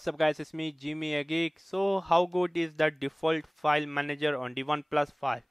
What's up guys, it's me Jimmy a Geek. So how good is the default file manager on the OnePlus 5?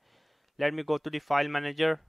Let me go to the file manager.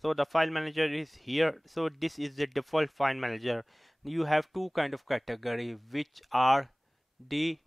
So the file manager is here. So this is the default file manager. You have two kind of category which are the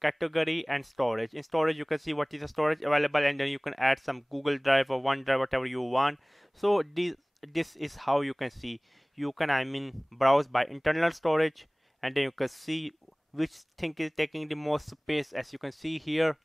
category and storage. In storage you can see what is the storage available and then you can add some Google Drive or OneDrive whatever you want. So this this is how you can see. You can I mean browse by internal storage and then you can see which thing is taking the most space as you can see here.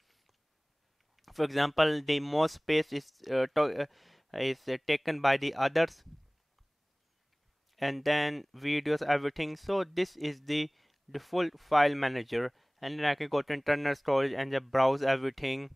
For example the most space is uh, uh, is uh, taken by the others. And then videos everything. So this is the default file manager. And then I can go to internal storage and just browse everything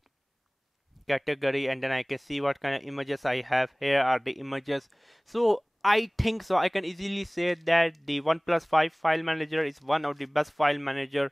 category. And then I can see what kind of images I have. Here are the images. So I think so I can easily say that the OnePlus 5 file manager is one of the best file manager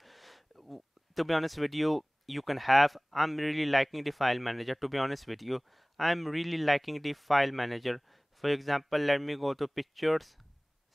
to be honest with you you can have. I'm really liking the file manager to be honest with you. I'm really liking the file manager. For example let me go to pictures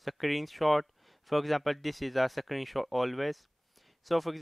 screenshot. For example this is a screenshot always. So for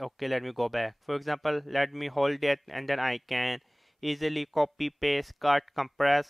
okay let me go back. For example let me hold it and then I can easily copy paste cut compress.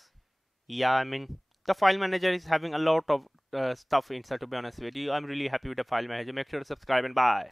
Yeah I mean the file manager is having a lot of uh, stuff inside to be honest with you. I'm really happy with the file manager. Make sure to subscribe and bye